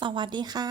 สวัสดีค่ะ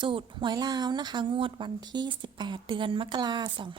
สูตรหวยลาวนะคะ งวดวันที่ 18 เดือนมกราคม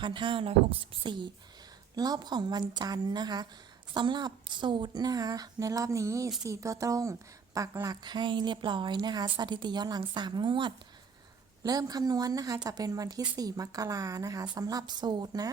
2564 รอบของวันจันทร์นะคะสำหรับสูตรนะคะ ในรอบนี้ 4 ตัวตรง ปักหลักให้เรียบร้อยนะคะ สถิติย้อนหลัง 3 งวด เริ่มคำนวณนนะคะ จะเป็นวันที่ 4 มกรานะคะสำหรับสูตรนะ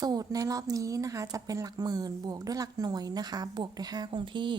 สูตรในรอบนี้นะคะ จะเป็นหลักหมื่นบวกด้วยหลักหน่วยนะคะ บวกด้วย 5 คงที่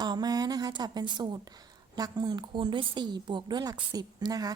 ต่อมานะคะจะเป็นสูตร หลักหมื่นคูณด้วย 4 บวกด้วยหลัก 10 นะคะ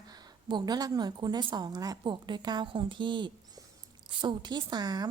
บวกด้วยหลักหน่วยคูณด้วย 2 และบวกด้วย 9 คงที่ สูตรที่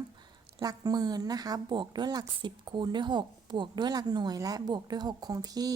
3 หลักหมื่นนะคะ บวกด้วยหลัก 10 คูณด้วย 6 บวกด้วยหลักหน่วย และบวกด้วย 6 คงที่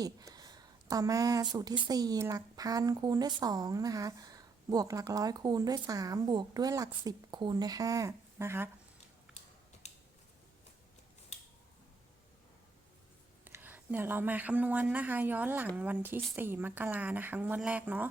ต่อมาสูตรที่ 4 หลักพันคูณด้วย 2 นะคะ บวกหลักร้อยคูณด้วย 3 บวกด้วยหลัก 10 คูณด้วย5นะคะ เดี๋ยวเรามาคำนวณนะคะ ย้อนหลังวันที่ 4 มกรานะคะงวดแรกเนาะ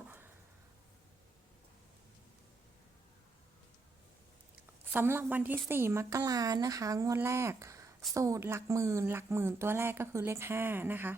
สำหรับวันที่ 4 มกรานะคะงวดแรก สูตรหลักหมื่น หลักหมื่นตัวแรกก็คือเลข 5 นะคะ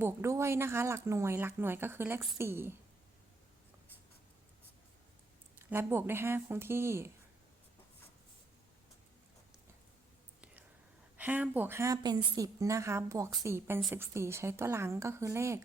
บวกด้วยนะคะ หลักหน่วยหลักหน่วยก็คือเลข 4 และบวกด้วย 5 คงที่ 5บวก5เป็น 10 นะคะ บวก 4 เป็น 14 ใช้ตัวหลังก็คือเลข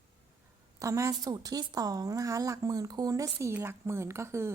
4 ต่อมาสูตรที่ 2 นะคะ หลักหมื่นคูณด้วย 4 หลักหมื่นก็คือ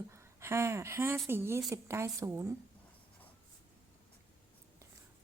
5 5 4 20 ได้ 0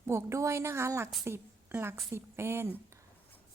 บวกด้วยนะคะ หลัก 10 หลัก 10 เป็น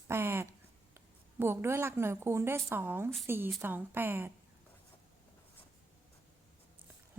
8 บวกด้วยหลักหน่วยคูณด้วย 2 4 2 8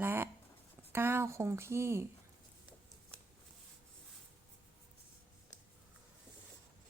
และ 9 คงที่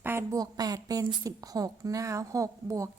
8 บวก 8 เป็น 16 นะคะ 6 บวก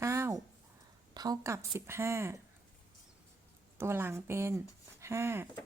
9 เท่ากับ 15 ตัวหลังเป็น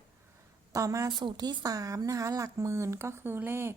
5 ต่อมาสูตรที่ 3 นะคะ หลักหมื่นก็คือเลข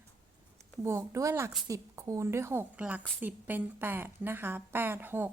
5 บวกด้วยหลัก 10 คูณด้วย 6 หลัก 10 เป็น 8 นะคะ 8 6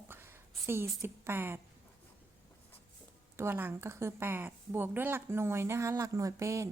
48 ตัวหลังก็คือ 8 บวกด้วยหลักหน่วยนะคะ หลักหน่วยเป็น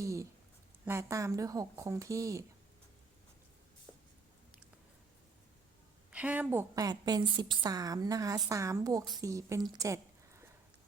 4 และตามด้วย 6 คงที่ 5บวก8เป็น 13 นะคะ3บวก4เป็น 7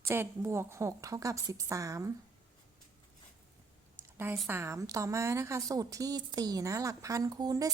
7 บวก 6 เท่ากับ 13 ได้ 3 ต่อมานะคะ สูตรที่ 4 นะ หลักพันคูณด้วย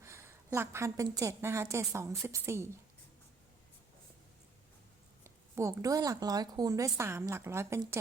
2 หลักพันเป็น 7 นะคะ 7 2 14 บวกด้วยหลักร้อยคูณด้วย 3 หลักร้อยเป็น 7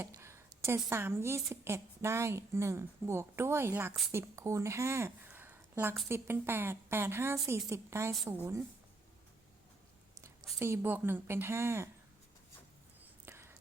7 3 21 ได้ 1 บวกด้วยหลัก 10 คูณ 5 หลัก 10 เป็น 8 8 5 40 ได้ 0 4บวก1เป็น 5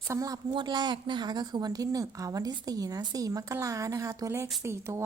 สำหรับงวดแรกนะคะ ก็คือวันที่1อ่าวันที่4นะ4มกรานะคะ ตัวเลข 4 ตัว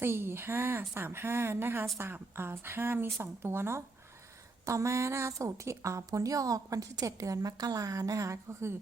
4 5 3 5นะคะ3อ่า5มี 2 ตัวเนาะต่อมานะคะสูตรที่อ่าผลที่ออกวันที่ 7 เดือนมกรานะคะ ก็คือ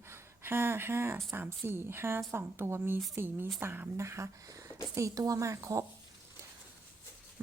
5 5 3 4 5 2 ตัวมี 4 มี 3 นะคะ 4 ตัวมาครบ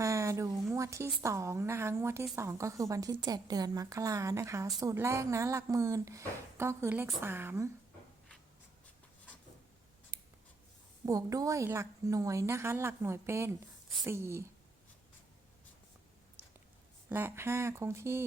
มาดูงวดที่2นะคะ งวดที่ 2 ก็คือวันที่ 7 เดือนมกรานะคะ สูตรแรกนะหลักหมื่นก็คือเลข 3 บวกด้วยหลักหน่วยนะคะ หลักหน่วยเป็น 4 และ 5 คงที่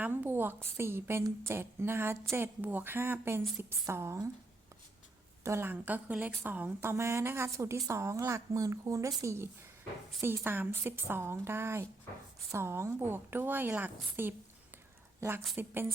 3 บวก 4 เป็น 7 นะคะ 7 บวก 5 เป็น 12 ตัวหลังก็คือเลข 2 ต่อมานะคะ สูตรที่ 2 หลักหมื่นคูณด้วย 4 4 3 12 ได้ 2 บวกด้วยหลัก 10 หลัก 10 เป็น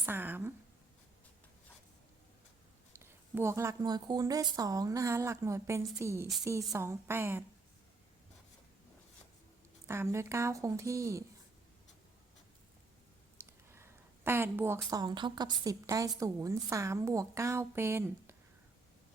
3 บวกหลักหน่วยคูณด้วย 2 นะคะ หลักหน่วยเป็น 4 4 2 8 ตามด้วย 9 คงที่ 8 บวก 2 เท่ากับ 10 ได้ 0 3 บวก 9 เป็น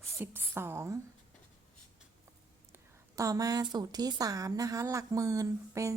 12 ต่อมาสูตรที่ 3 นะคะ หลักหมื่นเป็น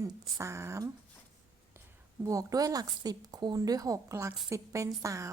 3 บวกด้วยหลัก 10 คูณด้วย 6 หลัก 10 เป็น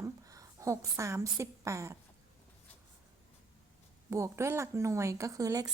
3 6 3 18 บวกด้วยหลักหน่วยก็คือเลข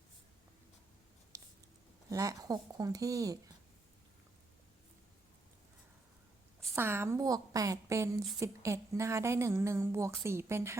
4 และ 6 คงที่ 3 บวก 8 เป็น 11 นะคะ ได้ 1 1 บวก 4 เป็น 5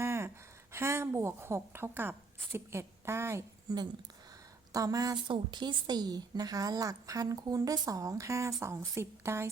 5 บวก 6 เท่ากับ 11 ได้ 1 ต่อมาสูตรที่ 4 นะคะ หลักพันคูณด้วย 2 5 2 10 ได้ 0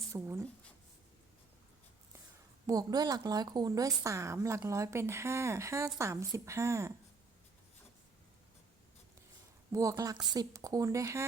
บวกด้วยหลักร้อยคูณด้วย 3 หลักร้อยเป็น 5 5 3 15บวกหลัก 10 คูณด้วย 5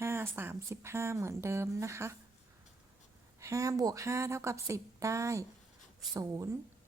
5 35 เหมือนเดิมนะคะ 5 บวก 5 เท่ากับ 10 ได้ 0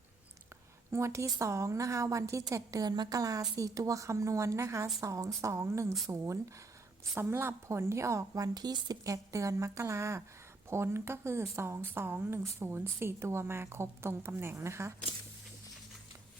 งวดที่ 2 นะคะ วันที่ 7 เดือนมกราสี่ตัวคำนวณนนะคะ 2 2 1 0สำหรับผลที่ออกวันที่ 11 เดือนมกราผลก็คือ 2 2 1 0 4 ตัวมาครบตรงตำแหน่งนะคะ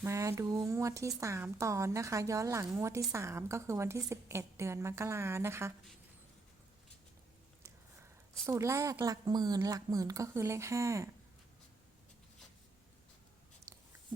มาดูงวดที่ 3ต่อนะคะ ย้อนหลังงวดที่ 3 ก็คือวันที่ 11 เดือนมกรานะคะสูตรแรกหลักหมื่น หลักหมื่นก็คือเลข 5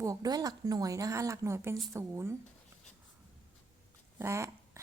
บวกด้วยหลักหน่วยนะคะ หลักหน่วยเป็น 0 และ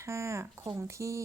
5 คงที่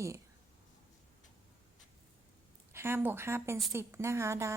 5 บวก 5 เป็น 10 นะคะ ได้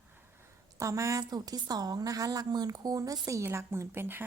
0 ต่อมาสูตรที่ 2 นะคะ หลักหมื่นคูณด้วย 4 หลักหมื่นเป็น 5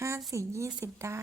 5 4 20 ได้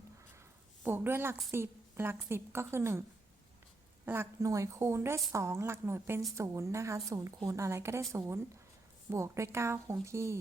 0 บวกด้วยหลัก 10 หลัก 10 ก็คือ 1 หลักหน่วยคูณด้วย 2 หลักหน่วยเป็น 0 นะคะ 0 คูณอะไรก็ได้ 0 บวกด้วย 9 คงที่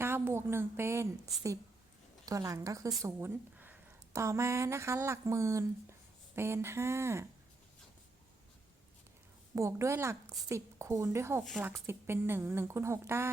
9 บวก 1 เป็น 10 ตัวหลังก็คือ 0 ต่อมานะคะ หลักหมื่นเป็น 5 บวกด้วยหลัก 10 คูณด้วย 6 หลัก 10 เป็น 1 1คูณ6 ได้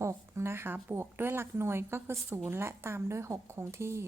6 นะคะ บวกด้วยหลักหน่วยก็คือ 0 และตามด้วย 6 คงที่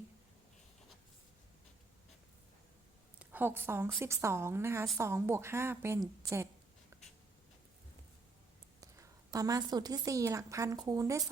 6 2 12 นะคะ 2 บวก 5 เป็น 7 ต่อมาสูตรที่ 4 หลักพันคูณด้วย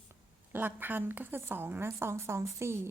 2 หลักพันก็คือ 2 นะ2 2 4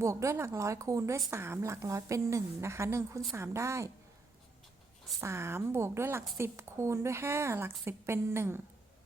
บวกด้วยหลักร้อยคูณด้วย 3 หลักร้อยเป็น 1 นะคะ1คูณ3 ได้ 3 บวกด้วยหลัก 10 คูณด้วย 5 หลัก 10 เป็น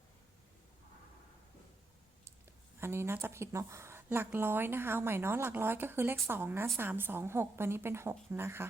1 อันนี้น่าจะผิดเนาะหลักร้อยนะคะ เอาใหม่เนาะหลักร้อยก็คือเลข 2 นะ3 2 6 ตัวนี้เป็น 6 นะคะ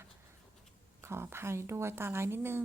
ขออภัยด้วยตาลายนิดนึง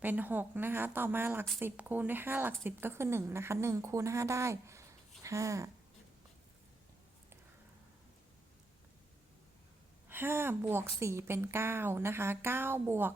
เป็น 6 นะคะ ต่อมาหลัก 10 คูณด้วย 5 หลัก 10 ก็คือ 1 นะคะ 1 คูณ 5 ได้ 5 5 บวก 4 เป็น 9 นะคะ 9 บวก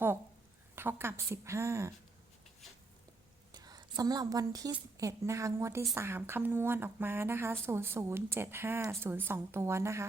6 เท่ากับ 15 สำหรับวันที่ 11 นะคะ งวดที่ 3 คำนวณออกมานะคะ 007502 ตัวนะคะ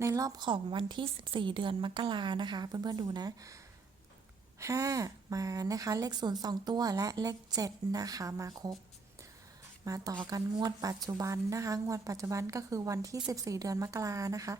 ในรอบของวันที่ 14 เดือนมกรานะคะ เพื่อนๆดูนะ 5 มานะคะ เลข 0 2 ตัวและเลข 7 นะคะ มาครบ มาต่อกันงวดปัจจุบันนะคะ งวดปัจจุบันก็คือวันที่ 14 เดือนมกรานะคะ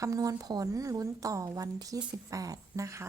คำนวณผลลุ้นต่อวันที่ 18 นะคะ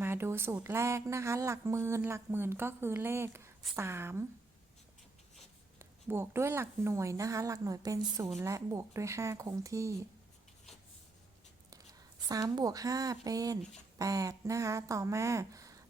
มาดูสูตรแรกนะคะ หลักหมื่นหลักหมื่นก็คือเลข 3 บวกด้วยหลักหน่วยนะคะ หลักหน่วยเป็น 0 และบวกด้วย 5 คงที่ 3 บวก 5 เป็น 8 นะคะ ต่อมา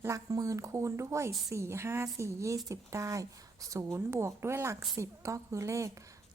หลักหมื่นคูณด้วย 4 5 4 20 ได้ 0 บวกด้วยหลัก 10 ก็คือเลข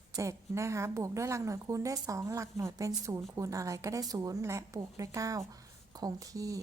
7 นะคะ บวกด้วยหลักหน่วยคูณด้วย 2 หลักหน่วยเป็น 0 คูณอะไรก็ได้ 0 และบวกด้วย 9 คงที่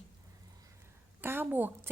9 บวก 7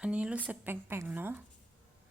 อันนี้รู้สึกแปลงๆ เนาะ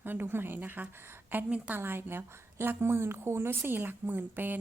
มาดูใหม่นะคะ แอดมินตาลายอีกแล้ว หลักหมื่นคูณด้วย 4 หลักหมื่นเป็น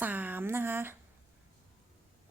3นะคะ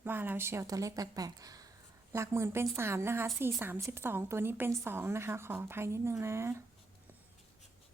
ว่าแล้วเชียวตัวเลขแปลกๆ หลักหมื่นเป็น3นะคะ4 32ตัวนี้เป็น2นะคะ ขออภัยนิดนึงนะ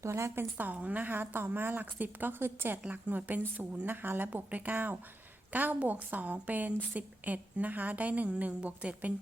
ตัวแรกเป็น2นะคะ ต่อมาหลัก10ก็คือ7หลักหน่วยเป็น0นะคะ และบวกด้วย9 9บวก2เป็น11นะคะ ได้1 1บวก7เป็น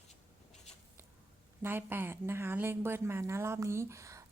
8ได้8นะคะ เลขเบิดมานะรอบนี้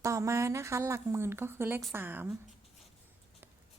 ต่อมานะคะ หลักหมื่นก็คือเลข3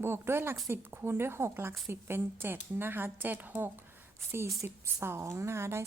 บวกด้วยหลัก10คูณด้วย6หลัก10เป็น7นะคะ7 6 42นะคะได้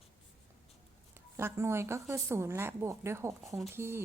2หลักหน่วยก็คือ0และบวกด้วย6คงที่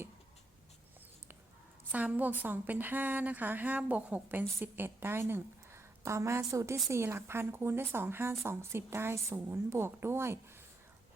3บวก2เป็น5นะคะ5บวก6เป็น11ได้1ต่อมาสูตรที่4หลักพันคูณด้วย2 5 2 10ได้0บวกด้วย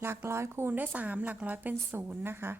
หลักร้อยคูณด้วย3หลักร้อยเป็น0นะคะ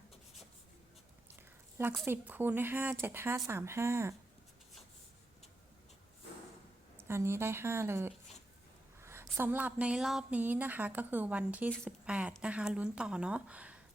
หลัก10คูณด้วย5 7 5 3 5 อันนี้ได้ 5 เลยสำหรับในรอบนี้นะคะก็คือวันที่ 18 นะคะลุ้นต่อเนาะ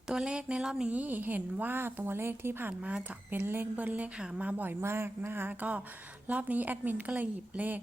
ตัวเลขในรอบนี้เห็นว่าตัวเลขที่ผ่านมาจะเป็นเลขเบิ้ลเลขหามาบ่อยมากนะคะ ก็รอบนี้แอดมินก็เลยหยิบเลข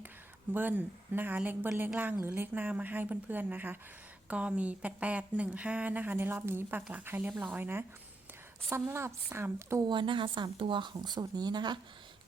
เบิ้ลนะคะเลขเบิ้ลเลขล่างหรือเลขหน้ามาให้เพื่อนๆนะคะ ก็มี 88 15 นะคะ ในรอบนี้ปักหลักให้เรียบร้อยนะสำหรับ 3 ตัวนะคะ 3 ตัวของสูตรนี้นะคะ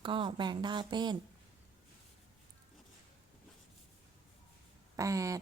ก็แบ่งได้เป็น แปด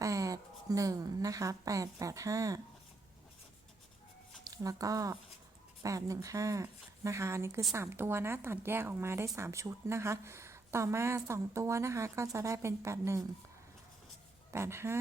แปดหนึ่งนะคะแปดแปดห้าแล้วก็แปดหนึ่งห้านะคะ อันนี้คือสามตัวนะ ตัดแยกออกมาได้สามชุดนะคะ ต่อมาสองตัวนะคะก็จะได้เป็นแปดหนึ่งแปดห้า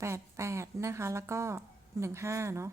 แปดแปดนะคะ แล้วก็หนึ่งห้าเนาะ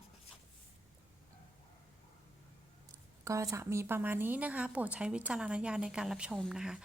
ก็จะมีประมาณนี้นะคะ โปรดใช้วิจารณญาณในการรับชมนะคะ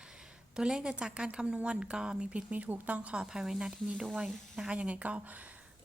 ตัวเลขเกิดจากการคำนวณก็มีผิดมีถูกต้องขออภัยไว้ณที่นี้ด้วยนะคะยังไงก็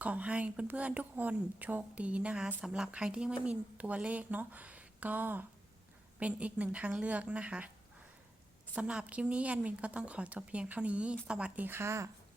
ขอให้เพื่อนๆทุกคนโชคดีนะคะสำหรับใครที่ยังไม่มีตัวเลขเนาะก็เป็นอีกหนึ่งทางเลือกนะคะสำหรับคลิปนี้แอนมินก็ต้องขอจบเพียงเท่านี้ สวัสดีค่ะ